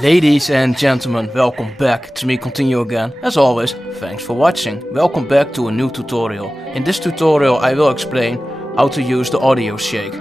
Ladies and gentlemen, welcome back. It's me continue again. As always, thanks for watching. Welcome back to a new tutorial. In this tutorial I will explain how to use the audio shake.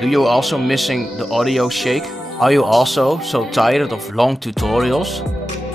Do you also missing the audio shake? Are you also so tired of long tutorials?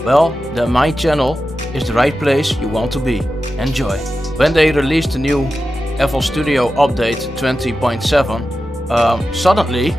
Well, then my channel is the right place you want to be. Enjoy. When they released the new FL Studio update 20.7, um, suddenly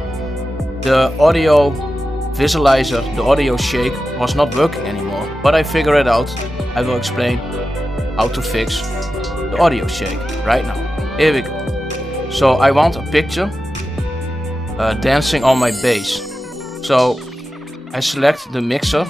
the audio visualizer, the audio shake, was not working anymore. But I figured it out. I will explain how to fix the audio shake right now. Here we go. So I want a picture uh, dancing on my bass. So I select the mixer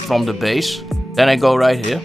from the bass. Then I go right here.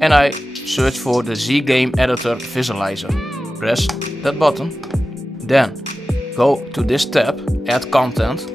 And I search for the ZGameEditor Visualizer. Press that button. Then go to this tab, add content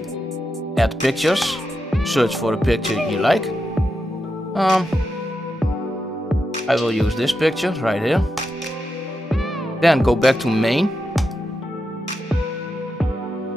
add pictures, search for a picture you like. Um, I will use this picture right here. Then go back to main.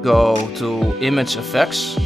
Go to image effects,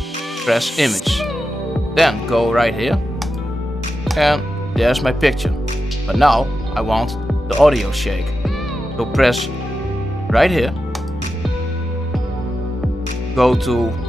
press image. Then go right here. And there's my picture. But now I want the audio shake. So press right here. Go to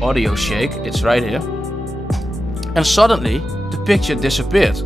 audio shake, it's right here. And suddenly the picture disappeared.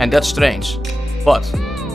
And that's strange. But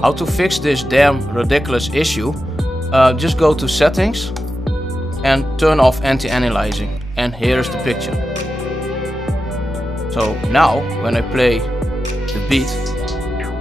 how to fix this damn ridiculous issue? Uh, just go to settings and turn off anti-aliasing And here's the picture. So now when I play the beat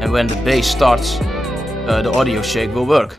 and when the bass starts, uh, the audio shake will work.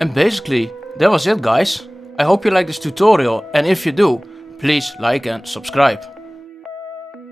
And basically, that was it guys. I hope you like this tutorial and if you do, please like and subscribe.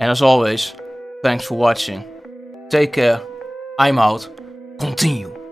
And as always, thanks for watching. Take care, I'm out, continue.